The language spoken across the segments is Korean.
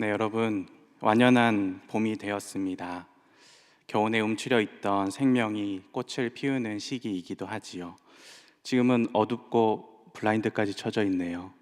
네, 여러분 완연한 봄이 되었습니다. 겨우내 움츠려 있던 생명이 꽃을 피우는 시기이기도 하지요. 지금은 어둡고 블라인드까지 쳐져 있네요.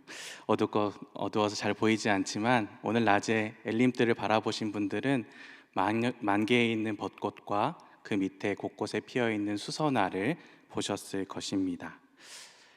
어둡고 어두워서 잘 보이지 않지만 오늘 낮에 엘림들을 바라보신 분들은 만, 만개에 있는 벚꽃과 그 밑에 곳곳에 피어 있는 수선화를 보셨을 것입니다.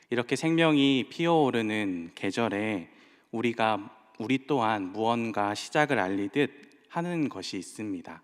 이렇게 생명이 피어오르는 계절에 우리가 우리 또한 무언가 시작을 알리듯 하는 것이 있습니다.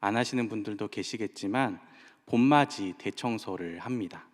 안 하시는 분들도 계시겠지만 봄맞이 대청소를 합니다.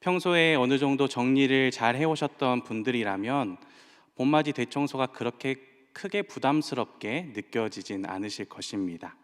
평소에 어느 정도 정리를 잘 해오셨던 분들이라면 봄맞이 대청소가 그렇게 크게 부담스럽게 느껴지진 않으실 것입니다.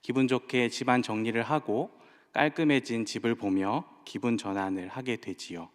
기분 좋게 집안 정리를 하고 깔끔해진 집을 보며 기분 전환을 하게 되지요.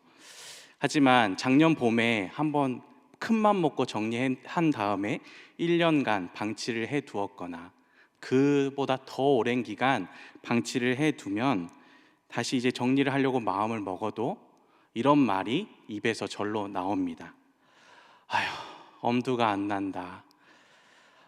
하지만 작년 봄에 한번 큰맘 먹고 정리한 다음에 1년간 방치를 해 두었거나 그보다 더 오랜 기간 방치를 해 두면 다시 이제 정리를 하려고 마음을 먹어도 이런 말이 입에서 절로 나옵니다. 아휴, 엄두가 안 난다.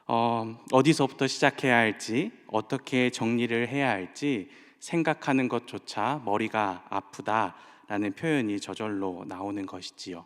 어, 어디서부터 시작해야 할지, 어떻게 정리를 해야 할지 생각하는 것조차 머리가 아프다라는 표현이 저절로 나오는 것이지요.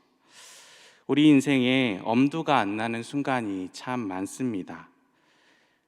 우리 인생에 엄두가 안 나는 순간이 참 많습니다.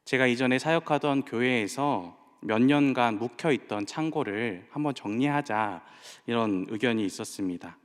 제가 이전에 사역하던 교회에서 몇 년간 묵혀 있던 창고를 한번 정리하자 이런 의견이 있었습니다.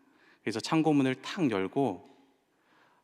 그래서 창고 문을 탁 열고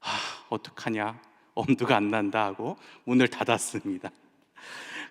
아, 어떡하냐? 엄두가 안 난다 하고 문을 닫았습니다.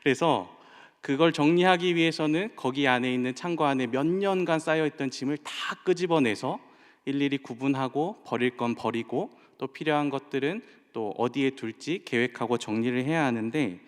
그래서 그걸 정리하기 위해서는 거기 안에 있는 창고 안에 몇 년간 쌓여 있던 짐을 다 끄집어내서 일일이 구분하고 버릴 건 버리고 또 필요한 것들은 또 어디에 둘지 계획하고 정리를 해야 하는데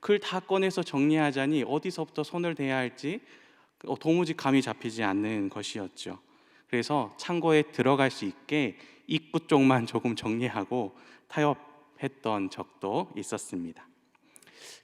그걸 다 꺼내서 정리하자니 어디서부터 손을 대야 할지 어, 도무지 감이 잡히지 않는 것이었죠. 그래서 창고에 들어갈 수 있게 입구 쪽만 조금 정리하고 타협했던 적도 있었습니다.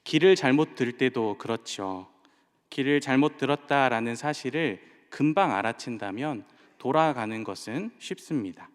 길을 잘못 들 때도 그렇죠. 길을 잘못 들었다라는 사실을 금방 알아챈다면 돌아가는 것은 쉽습니다.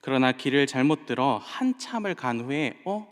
그러나 길을 잘못 들어 한참을 간 후에 어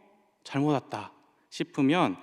잘못 왔다 싶으면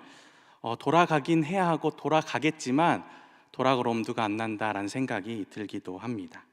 어, 돌아가긴 해야 하고 돌아가겠지만 돌아갈 엄두가 안 난다라는 생각이 들기도 합니다.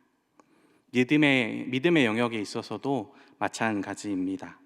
믿음의 믿음의 영역에 있어서도 마찬가지입니다.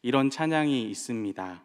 이런 찬양이 있습니다.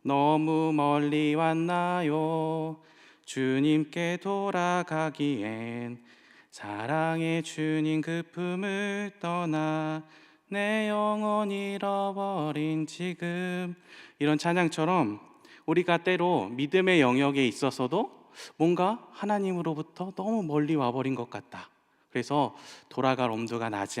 너무 멀리 왔나요? 주님께 돌아가기엔 사랑의 주님 그 품을 떠나 내 영혼 잃어버린 지금 이런 찬양처럼 우리가 때로 믿음의 영역에 있어서도 뭔가 하나님으로부터 너무 멀리 와버린 것 같다. 그래서 돌아갈 엄두가 나지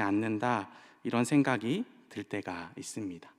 않는다. 이런 생각이 들 때가 있습니다.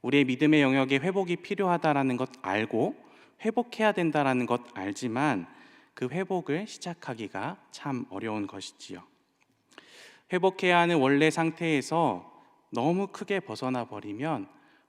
우리의 믿음의 영역에 회복이 필요하다라는 것 알고 회복해야 된다라는 것 알지만 그 회복을 시작하기가 참 어려운 것이지요. 회복해야 하는 원래 상태에서 너무 크게 벗어나 버리면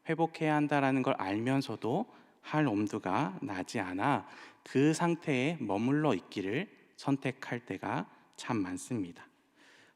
회복해야 한다라는 걸 알면서도 할 엄두가 나지 않아 그 상태에 머물러 있기를 선택할 때가 참 많습니다.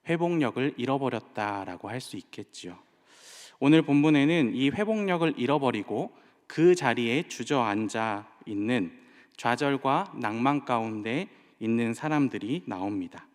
회복력을 잃어버렸다라고 할 수 있겠지요. 오늘 본문에는 이 회복력을 잃어버리고 그 자리에 주저앉아 있는 좌절과 낭만 가운데 있는 사람들이 나옵니다.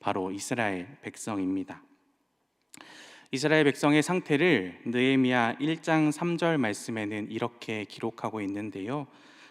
바로 이스라엘 백성입니다. 이스라엘 백성의 상태를 느헤미야 1장 3절 말씀에는 이렇게 기록하고 있는데요.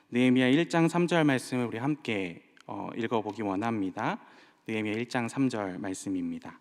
느헤미야 1장 3절 말씀을 우리 함께 어, 읽어보기 원합니다. 느헤미야 1장 3절 말씀입니다.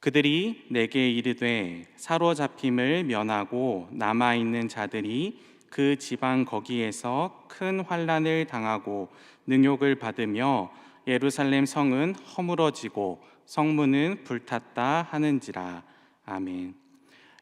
그들이 내게 이르되 사로잡힘을 면하고 남아 있는 자들이 그 지방 거기에서 큰 환란을 당하고 능욕을 받으며 예루살렘 성은 허물어지고 성문은 불탔다 하는지라 아멘.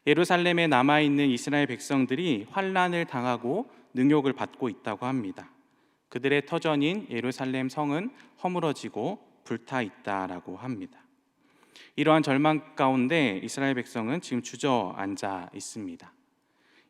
예루살렘에 남아 있는 이스라엘 백성들이 환란을 당하고 능욕을 받고 있다고 합니다. 그들의 터전인 예루살렘 성은 허물어지고 불타 있다라고 합니다. 이러한 절망 가운데 이스라엘 백성은 지금 주저앉아 있습니다.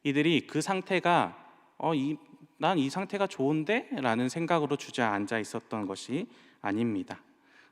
이들이 그 상태가 어, 이, 난이 상태가 좋은데 라는 생각으로 주저앉아 있었던 것이 아닙니다.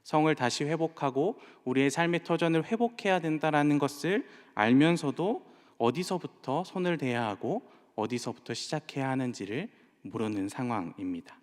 성을 다시 회복하고 우리의 삶의 터전을 회복해야 된다라는 것을 알면서도 어디서부터 손을 대야 하고 어디서부터 시작해야 하는지를 모르는 상황입니다.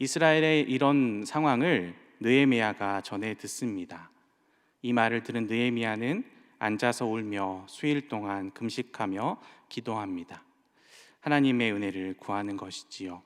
이스라엘의 이런 상황을 느헤미야가 전해 듣습니다. 이 말을 들은 느헤미야는 앉아서 울며 수일 동안 금식하며 기도합니다. 하나님의 은혜를 구하는 것이지요.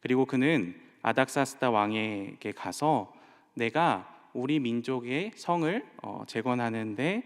그리고 그는 아닥사스다 왕에게 가서 내가 우리 민족의 성을 어, 재건하는데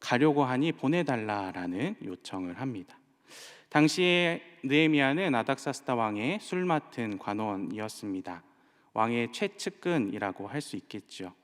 가려고 하니 보내달라라는 요청을 합니다. 당시에 느헤미야는 아닥사스다 왕의 술 맡은 관원이었습니다. 왕의 최측근이라고 할 수 있겠죠.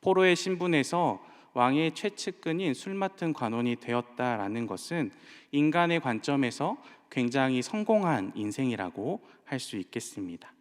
포로의 신분에서 왕의 최측근인 술 맡은 관원이 되었다라는 것은 인간의 관점에서 굉장히 성공한 인생이라고 할 수 있겠습니다.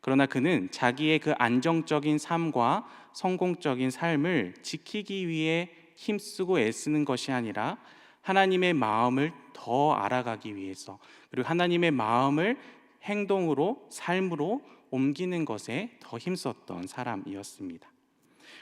그러나 그는 자기의 그 안정적인 삶과 성공적인 삶을 지키기 위해 힘쓰고 애쓰는 것이 아니라 하나님의 마음을 더 알아가기 위해서 그리고 하나님의 마음을 행동으로 삶으로 옮기는 것에 더 힘썼던 사람이었습니다.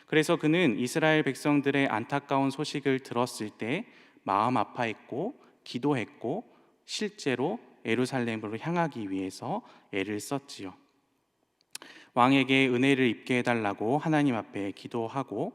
그래서 그는 이스라엘 백성들의 안타까운 소식을 들었을 때 마음 아파했고 기도했고 실제로 예루살렘으로 향하기 위해서 애를 썼지요. 왕에게 은혜를 입게 해달라고 하나님 앞에 기도하고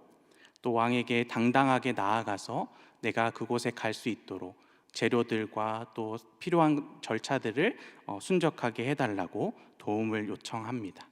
또 왕에게 당당하게 나아가서 내가 그곳에 갈 수 있도록 재료들과 또 필요한 절차들을 어, 순적하게 해달라고 도움을 요청합니다.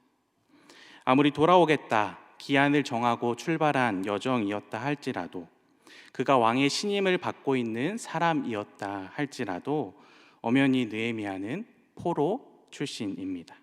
아무리 돌아오겠다 기한을 정하고 출발한 여정이었다 할지라도 그가 왕의 신임을 받고 있는 사람이었다 할지라도 엄연히 느헤미야는 포로 출신입니다.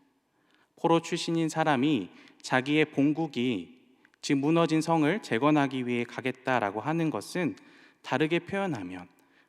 포로 출신인 사람이 자기의 본국이 지금 무너진 성을 재건하기 위해 가겠다라고 하는 것은 다르게 표현하면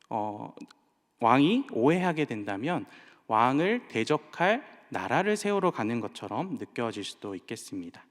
어, 왕이 오해하게 된다면 왕을 대적할 나라를 세우러 가는 것처럼 느껴질 수도 있겠습니다.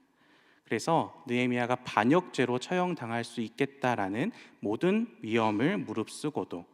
그래서 느헤미야가 반역죄로 처형당할 수 있겠다라는 모든 위험을 무릅쓰고도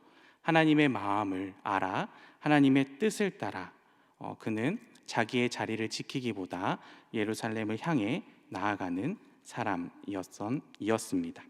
하나님의 마음을 알아 하나님의 뜻을 따라 어, 그는 자기의 자리를 지키기보다 예루살렘을 향해 나아가는 사람이었습니다.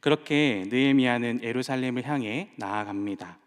그렇게 느헤미야는 예루살렘을 향해 나아갑니다.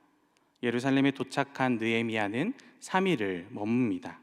예루살렘에 도착한 느헤미야는 3일을 머뭅니다.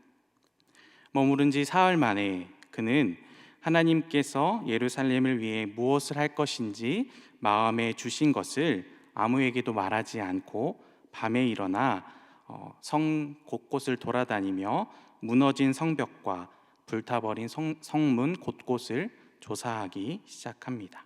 머무른 지 사흘 만에 그는 하나님께서 예루살렘을 위해 무엇을 할 것인지 마음에 주신 것을 아무에게도 말하지 않고 밤에 일어나 어, 성 곳곳을 돌아다니며 무너진 성벽과 불타버린 성, 성문 곳곳을 조사하기 시작합니다.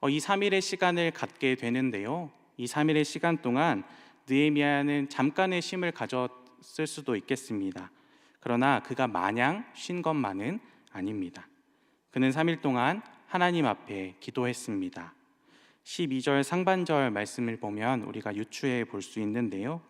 어, 이 3일의 시간을 갖게 되는데요. 이 3일의 시간 동안 느헤미야는 잠깐의 쉼을 가졌을 수도 있겠습니다. 그러나 그가 마냥 쉰 것만은 아닙니다. 그는 3일 동안 하나님 앞에 기도했습니다. 12절 상반절 말씀을 보면 우리가 유추해 볼 수 있는데요.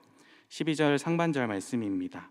12절 상반절 말씀입니다.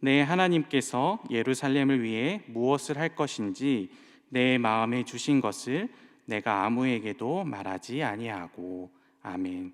내 하나님께서 예루살렘을 위해 무엇을 할 것인지 내 마음에 주신 것을 내가 아무에게도 말하지 아니하고 아멘.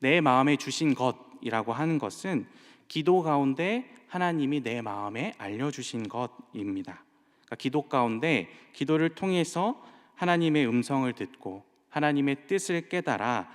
내 마음에 주신 것이라고 하는 것은 기도 가운데 하나님이 내 마음에 알려 주신 것입니다. 그러니까 기도 가운데 기도를 통해서 하나님의 음성을 듣고 하나님의 뜻을 깨달아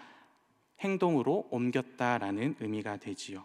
행동으로 옮겼다라는 의미가 되지요.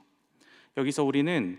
여기서 우리는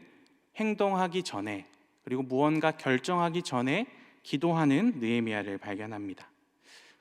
행동하기 전에 그리고 무언가 결정하기 전에 기도하는 느헤미야를 발견합니다.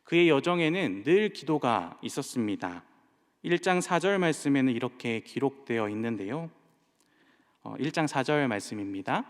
그의 여정에는 늘 기도가 있었습니다. 1장 4절 말씀에는 이렇게 기록되어 있는데요. 1장 어, 4절 말씀입니다.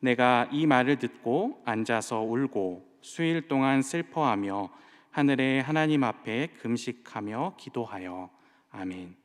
내가 이 말을 듣고 앉아서 울고 수일 동안 슬퍼하며 하늘의 하나님 앞에 금식하며 기도하여 아멘.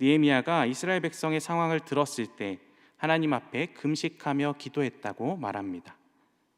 니에미아가 이스라엘 백성의 상황을 들었을 때 하나님 앞에 금식하며 기도했다고 말합니다.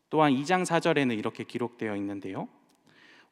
또한 2장 4절에는 이렇게 기록되어 있는데요.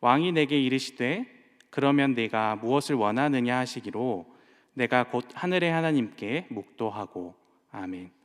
왕이 내게 이르시되 그러면 내가 무엇을 원하느냐 하시기로 내가 곧 하늘의 하나님께 묵도하고 아멘.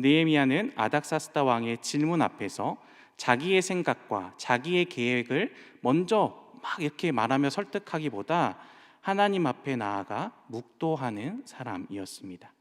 느헤미야는 아닥사스다 왕의 질문 앞에서 자기의 생각과 자기의 계획을 먼저 막 이렇게 말하며 설득하기보다 하나님 앞에 나아가 묵도하는 사람이었습니다.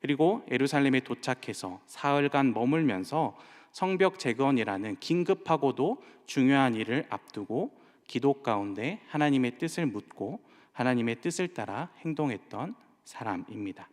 그리고 예루살렘에 도착해서 사흘간 머물면서 성벽 재건이라는 긴급하고도 중요한 일을 앞두고 기도 가운데 하나님의 뜻을 묻고 하나님의 뜻을 따라 행동했던 사람입니다.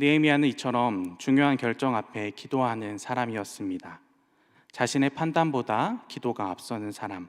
느헤미야는 이처럼 중요한 결정 앞에 기도하는 사람이었습니다. 자신의 판단보다 기도가 앞서는 사람,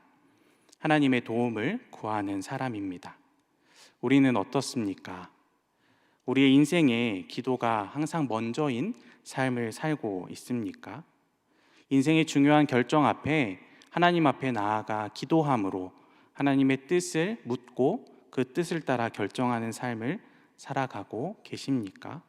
하나님의 도움을 구하는 사람입니다. 우리는 어떻습니까? 우리의 인생에 기도가 항상 먼저인 삶을 살고 있습니까? 인생의 중요한 결정 앞에 하나님 앞에 나아가 기도함으로 하나님의 뜻을 묻고 그 뜻을 따라 결정하는 삶을 살아가고 계십니까?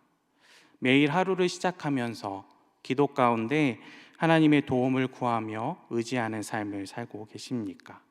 매일 하루를 시작하면서 기도 가운데 하나님의 도움을 구하며 의지하는 삶을 살고 계십니까?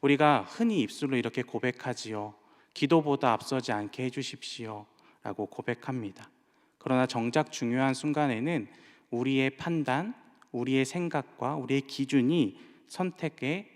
우리가 흔히 입술로 이렇게 고백하지요. 기도보다 앞서지 않게 해주십시오. 라고 고백합니다. 그러나 정작 중요한 순간에는 우리의 판단, 우리의 생각과 우리의 기준이 선택의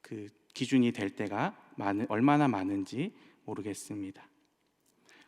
그 기준이 될 때가 많은, 얼마나 많은지 모르겠습니다.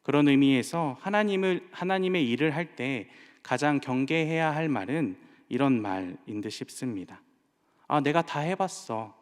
그런 의미에서 하나님을 하나님의 일을 할 때 가장 경계해야 할 말은 이런 말인 듯 싶습니다. 아, 내가 다 해봤어.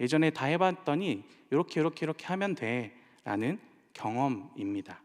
예전에 다 해봤더니 이렇게 이렇게 이렇게 하면 돼라는 경험입니다.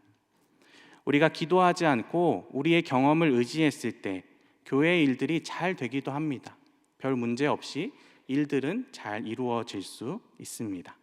우리가 기도하지 않고 우리의 경험을 의지했을 때 교회 일들이 잘 되기도 합니다. 별 문제 없이 일들은 잘 이루어질 수 있습니다.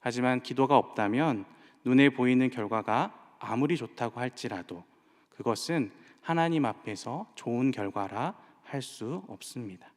하지만 기도가 없다면 눈에 보이는 결과가 아무리 좋다고 할지라도 그것은 하나님 앞에서 좋은 결과라 할 수 없습니다.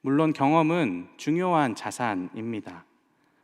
물론 경험은 중요한 자산입니다.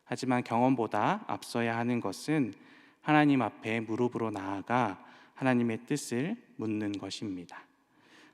하지만 경험보다 앞서야 하는 것은 하나님 앞에 무릎으로 나아가 하나님의 뜻을 묻는 것입니다.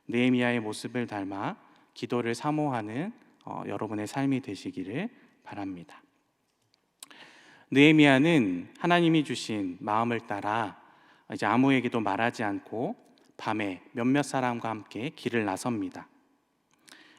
느헤미야의 모습을 닮아 기도를 사모하는 어, 여러분의 삶이 되시기를 바랍니다. 느헤미야는 하나님이 주신 마음을 따라 이제 아무에게도 말하지 않고 밤에 몇몇 사람과 함께 길을 나섭니다.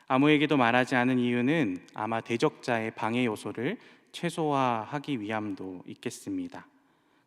아무에게도 말하지 않은 이유는 아마 대적자의 방해 요소를 최소화하기 위함도 있겠습니다.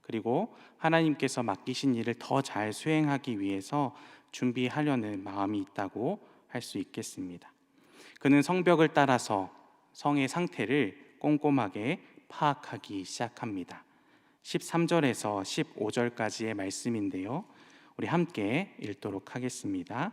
그리고 하나님께서 맡기신 일을 더 잘 수행하기 위해서 준비하려는 마음이 있다고 할 수 있겠습니다. 그는 성벽을 따라서 성의 상태를 꼼꼼하게 파악하기 시작합니다. 13절에서 15절까지의 말씀인데요. 우리 함께 읽도록 하겠습니다.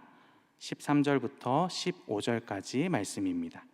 13절부터 15절까지 말씀입니다.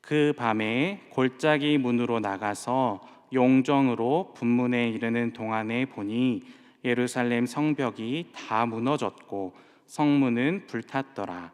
그 밤에 골짜기 문으로 나가서 용정으로 분문에 이르는 동안에 보니 예루살렘 성벽이 다 무너졌고 성문은 불탔더라.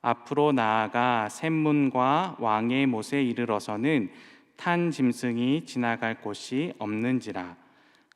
앞으로 나아가 샘문과 왕의 못에 이르러서는 탄 짐승이 지나갈 곳이 없는지라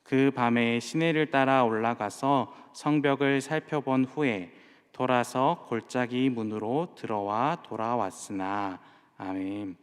그 밤에 시내를 따라 올라가서 성벽을 살펴본 후에 돌아서 골짜기 문으로 들어와 돌아왔으나 아멘.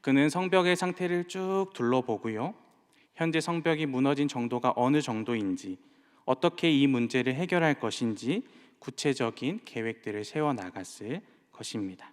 그는 성벽의 상태를 쭉 둘러보고요. 현재 성벽이 무너진 정도가 어느 정도인지 어떻게 이 문제를 해결할 것인지 구체적인 계획들을 세워 나갔을 것입니다.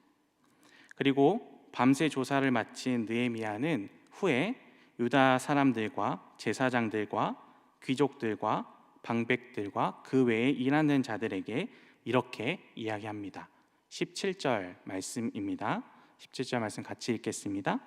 그리고 밤새 조사를 마친 느헤미야는 후에 유다 사람들과 제사장들과 귀족들과 방백들과 그 외에 일하는 자들에게 이렇게 이야기합니다. 17절 말씀입니다. 17절 말씀 같이 읽겠습니다.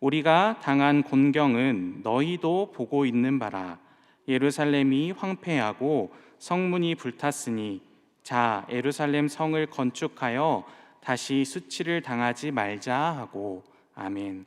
우리가 당한 곤경은 너희도 보고 있는 바라 예루살렘이 황폐하고 성문이 불탔으니 자 예루살렘 성을 건축하여 다시 수치를 당하지 말자 하고 아멘.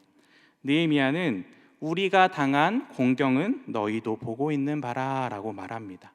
느헤미야는 우리가 당한 공경은 너희도 보고 있는 바라라고 말합니다.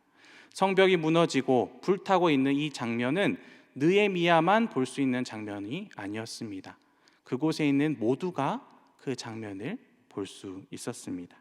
성벽이 무너지고 불타고 있는 이 장면은 느헤미야만 볼 수 있는 장면이 아니었습니다. 그곳에 있는 모두가 그 장면을 볼 수 있었습니다.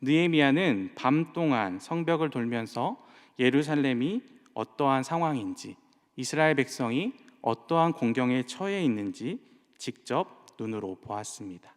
느헤미야는 밤 동안 성벽을 돌면서 예루살렘이 어떠한 상황인지 이스라엘 백성이 어떠한 공경에 처해 있는지 직접 눈으로 보았습니다.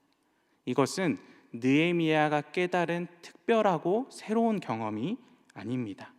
이것은 느헤미야가 깨달은 특별하고 새로운 경험이 아닙니다.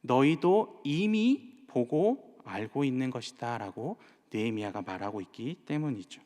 너희도 이미 보고 알고 있는 것이다라고 느헤미야가 말하고 있기 때문이죠.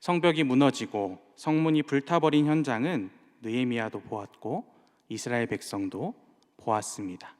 성벽이 무너지고 성문이 불타버린 현장은 느헤미야도 보았고 이스라엘 백성도 보았습니다.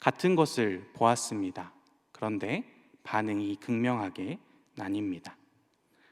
같은 것을 보았습니다. 그런데 반응이 극명하게 나뉩니다.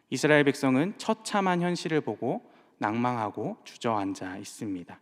이스라엘 백성은 처참한 현실을 보고 낭망하고 주저앉아 있습니다.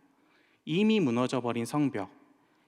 이미 무너져 버린 성벽,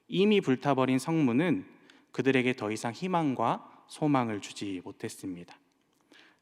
이미 불타버린 성문은 그들에게 더 이상 희망과 소망을 주지 못했습니다.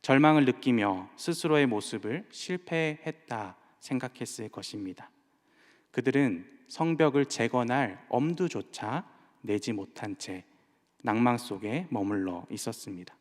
절망을 느끼며 스스로의 모습을 실패했다 생각했을 것입니다. 그들은 성벽을 재건할 엄두조차 내지 못한 채 낭망 속에 머물러 있었습니다.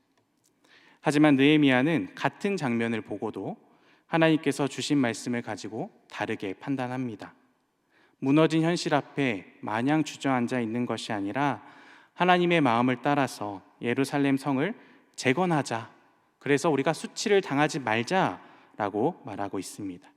하지만 느헤미야는 같은 장면을 보고도 하나님께서 주신 말씀을 가지고 다르게 판단합니다. 무너진 현실 앞에 마냥 주저앉아 있는 것이 아니라 하나님의 마음을 따라서 예루살렘 성을 재건하자. 그래서 우리가 수치를 당하지 말자라고 말하고 있습니다.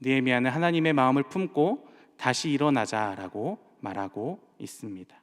느헤미야는 하나님의 마음을 품고 다시 일어나자라고 말하고 있습니다.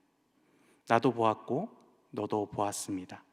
나도 보았고 너도 보았습니다.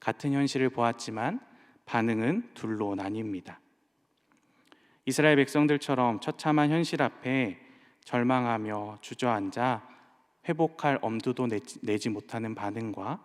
같은 현실을 보았지만 반응은 둘로 나뉩니다. 이스라엘 백성들처럼 처참한 현실 앞에 절망하며 주저앉아 회복할 엄두도 내지, 못하는 반응과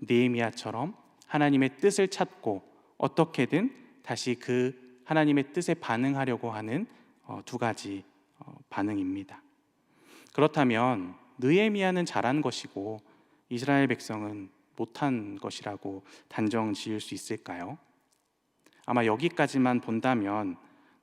느헤미야처럼 하나님의 뜻을 찾고 어떻게든 다시 그 하나님의 뜻에 반응하려고 하는 어, 두 가지 어, 반응입니다. 그렇다면 느헤미야는 잘한 것이고 이스라엘 백성은 못한 것이라고 단정 지을 수 있을까요? 아마 여기까지만 본다면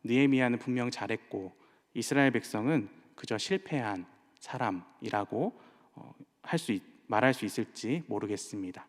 느헤미야는 분명 잘했고 이스라엘 백성은 그저 실패한 사람이라고 어, 할수 말할 수 있을지 모르겠습니다.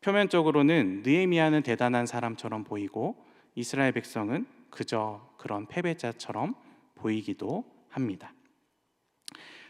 표면적으로는 느헤미야는 대단한 사람처럼 보이고 이스라엘 백성은 그저 그런 패배자처럼 보이기도 합니다.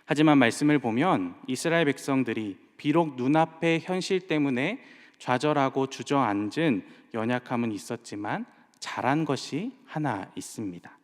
하지만 말씀을 보면 이스라엘 백성들이 비록 눈앞의 현실 때문에 좌절하고 주저앉은 연약함은 있었지만 잘한 것이 하나 있습니다.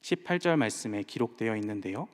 18절 말씀에 기록되어 있는데요.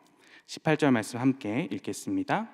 18절 말씀 함께 읽겠습니다.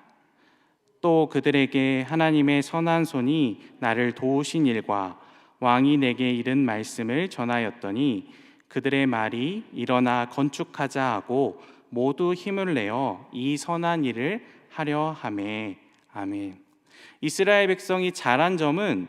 또 그들에게 하나님의 선한 손이 나를 도우신 일과 왕이 내게 이른 말씀을 전하였더니 그들의 말이 일어나 건축하자 하고 모두 힘을 내어 이 선한 일을 하려 함에 아멘. 이스라엘 백성이 잘한 점은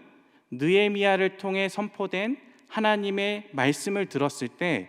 느헤미야를 통해 선포된 하나님의 말씀을 들었을 때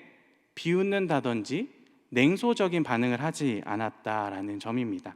비웃는다든지 냉소적인 반응을 하지 않았다라는 점입니다.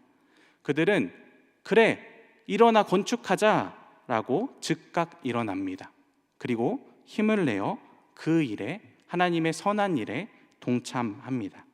그들은 그래 일어나 건축하자라고 즉각 일어납니다. 그리고 힘을 내어 그 일에 하나님의 선한 일에 동참합니다.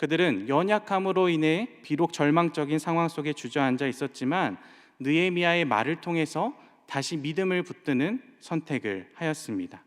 그들은 연약함으로 인해 비록 절망적인 상황 속에 주저앉아 있었지만 느헤미야의 말을 통해서 다시 믿음을 붙드는 선택을 하였습니다.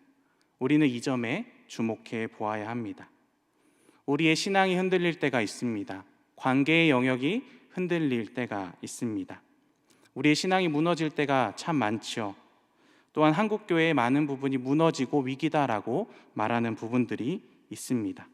우리는 이 점에 주목해 보아야 합니다. 우리의 신앙이 흔들릴 때가 있습니다. 관계의 영역이 흔들릴 때가 있습니다. 우리의 신앙이 무너질 때가 참 많지요. 또한 한국 교회의 많은 부분이 무너지고 위기다라고 말하는 부분들이 있습니다.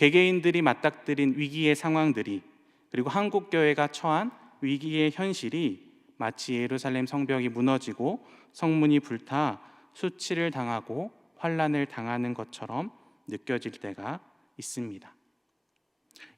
개개인들이 맞닥뜨린 위기의 상황들이 그리고 한국 교회가 처한 위기의 현실이 마치 예루살렘 성벽이 무너지고 성문이 불타 수치를 당하고 환란을 당하는 것처럼 느껴질 때가 있습니다.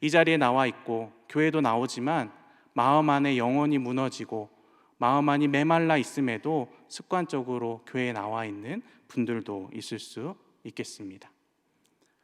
이 자리에 나와 있고 교회도 나오지만 마음 안에 영혼이 무너지고 마음 안이 메말라 있음에도 습관적으로 교회에 나와 있는 분들도 있을 수 있겠습니다.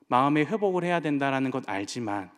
마음의 회복을 해야 된다는 것 알지만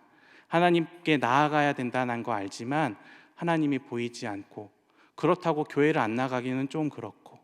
하나님께 나아가야 된다는 거 알지만 하나님이 보이지 않고 그렇다고 교회를 안 나가기는 좀 그렇고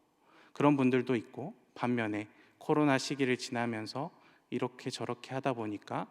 그런 분들도 있고 반면에 코로나 시기를 지나면서 이렇게 저렇게 하다 보니까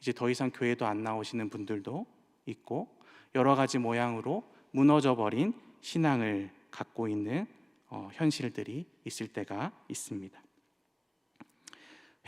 이제 더 이상 교회도 안 나오시는 분들도 있고 여러 가지 모양으로 무너져 버린 신앙을 갖고 있는 어, 현실들이 있을 때가 있습니다.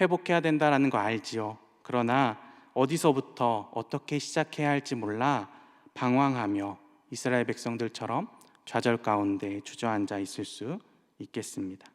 회복해야 된다라는 거 알지요. 그러나 어디서부터 어떻게 시작해야 할지 몰라 방황하며 이스라엘 백성들처럼 좌절 가운데 주저앉아 있을 수 있겠습니다.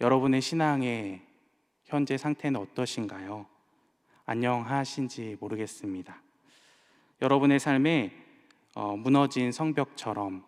여러분의 신앙의 현재 상태는 어떠신가요? 안녕하신지 모르겠습니다. 여러분의 삶에 어, 무너진 성벽처럼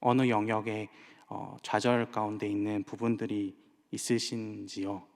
어느 영역에 어, 좌절 가운데 있는 부분들이 있으신지요?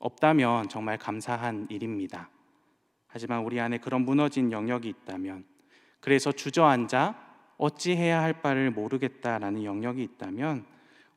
없다면 정말 감사한 일입니다. 하지만 우리 안에 그런 무너진 영역이 있다면, 그래서 주저앉아 어찌 해야 할 바를 모르겠다라는 영역이 있다면,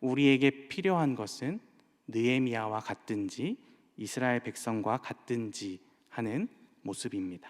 우리에게 필요한 것은 느에미아와 같든지 이스라엘 백성과 같든지 하는 모습입니다.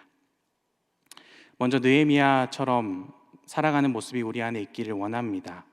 먼저 느에미아처럼 살아가는 모습이 우리 안에 있기를 원합니다.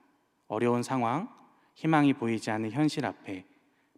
어려운 상황, 희망이 보이지 않는 현실 앞에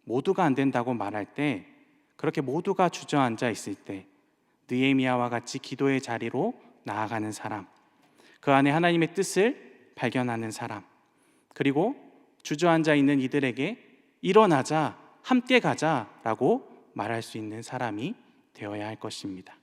모두가 안 된다고 말할 때 그렇게 모두가 주저앉아 있을 때 느에미아와 같이 기도의 자리로 나아가는 사람, 그 안에 하나님의 뜻을 발견하는 사람, 그리고 주저앉아 있는 이들에게 일어나자, 함께 가자라고 말할 수 있는 사람이 되어야 할 것입니다.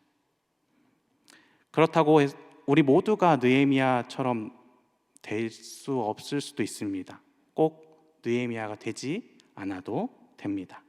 그렇다고 우리 모두가 느헤미야처럼 될 수 없을 수도 있습니다. 꼭 느헤미야가 되지 않아도 됩니다.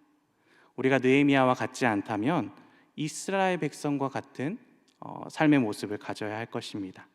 우리가 느헤미야와 같지 않다면 이스라엘 백성과 같은 어, 삶의 모습을 가져야 할 것입니다.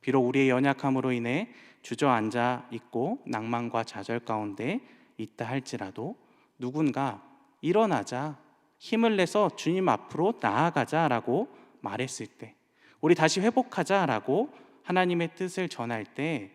비록 우리의 연약함으로 인해 주저앉아 있고 낭만과 좌절 가운데 있다 할지라도 누군가 일어나자 힘을 내서 주님 앞으로 나아가자라고 말했을 때 우리 다시 회복하자라고 하나님의 뜻을 전할 때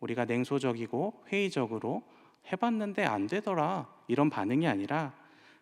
우리가 냉소적이고 회의적으로 해봤는데 안 되더라 이런 반응이 아니라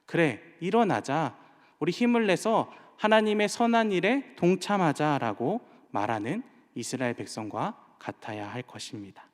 그래 일어나자 우리 힘을 내서 하나님의 선한 일에 동참하자라고 말하는 이스라엘 백성과 같아야 할 것입니다.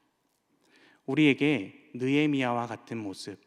우리에게 느에미아와 같은 모습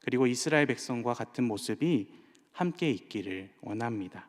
그리고 이스라엘 백성과 같은 모습이 함께 있기를 원합니다.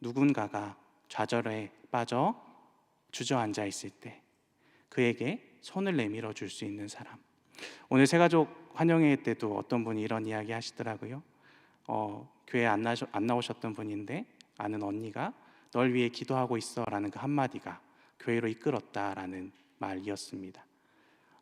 누군가가 좌절에 빠져 주저앉아 있을 때 그에게 손을 내밀어 줄 수 있는 사람. 오늘 새가족 환영회 때도 어떤 분이 이런 이야기 하시더라고요. 어, 교회 안, 나셔, 안 나오셨던 분인데 아는 언니가 널 위해 기도하고 있어라는 그 한마디가 교회로 이끌었다라는 말이었습니다.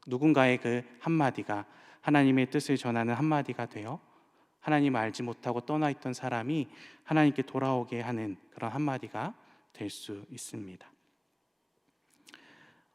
누군가의 그 한마디가 하나님의 뜻을 전하는 한마디가 되어 하나님 알지 못하고 떠나 있던 사람이 하나님께 돌아오게 하는 그런 한마디가 될 수 있습니다.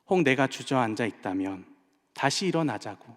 혹 내가 주저앉아 있다면 다시 일어나자고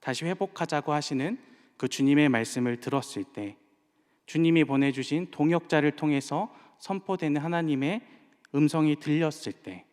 다시 회복하자고 하시는 그 주님의 말씀을 들었을 때 주님이 보내주신 동역자를 통해서 선포되는 하나님의 음성이 들렸을 때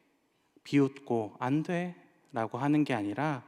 비웃고 안 돼 라고 하는 게 아니라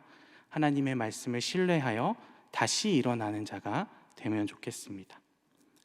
하나님의 말씀을 신뢰하여 다시 일어나는 자가 되면 좋겠습니다.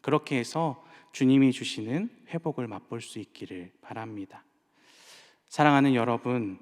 그렇게 해서 주님이 주시는 회복을 맛볼 수 있기를 바랍니다. 사랑하는 여러분,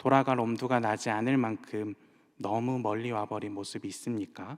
돌아갈 엄두가 나지 않을 만큼 너무 멀리 와버린 모습이 있습니까?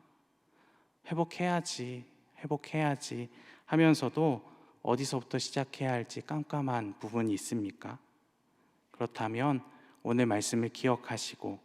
회복해야지, 회복해야지 하면서도 어디서부터 시작해야 할지 깜깜한 부분이 있습니까? 그렇다면 오늘 말씀을 기억하시고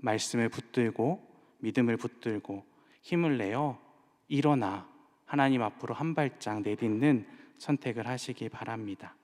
말씀을 붙들고 믿음을 붙들고 힘을 내어 일어나 하나님 앞으로 한 발짝 내딛는 선택을 하시기 바랍니다.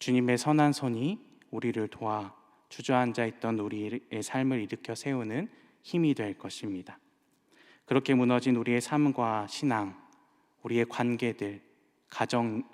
주님의 선한 손이 우리를 도와 주저앉아 있던 우리의 삶을 일으켜 세우는 힘이 될 것입니다. 그렇게 무너진 우리의 삶과 신앙, 우리의 관계들, 가정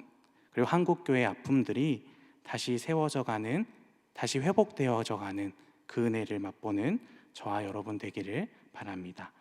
그리고 한국 교회의 아픔들이 다시 세워져 가는 다시 회복되어져 가는 그 은혜를 맛보는 저와 여러분 되기를 바랍니다.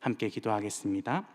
함께 기도하겠습니다.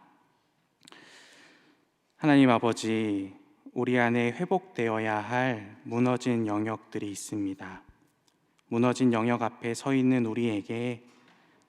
하나님 아버지, 우리 안에 회복되어야 할 무너진 영역들이 있습니다. 무너진 영역 앞에 서 있는 우리에게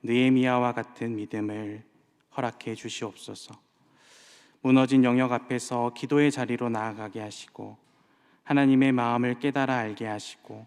느에미아와 같은 믿음을 허락해 주시옵소서. 무너진 영역 앞에서 기도의 자리로 나아가게 하시고 하나님의 마음을 깨달아 알게 하시고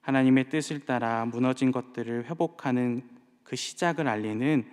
하나님의 뜻을 따라 무너진 것들을 회복하는 그 시작을 알리는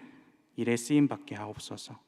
일에 쓰임 받게 하옵소서.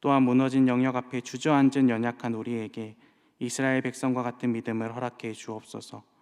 또한 무너진 영역 앞에 주저앉은 연약한 우리에게 이스라엘 백성과 같은 믿음을 허락해 주옵소서.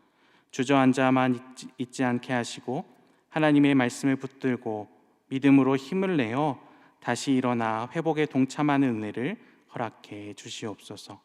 주저앉아만 있지, 있지 않게 하시고 하나님의 말씀을 붙들고 믿음으로 힘을 내어 다시 일어나 회복에 동참하는 은혜를 허락해 주시옵소서.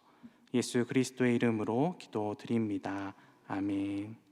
예수 그리스도의 이름으로 기도드립니다. 아멘.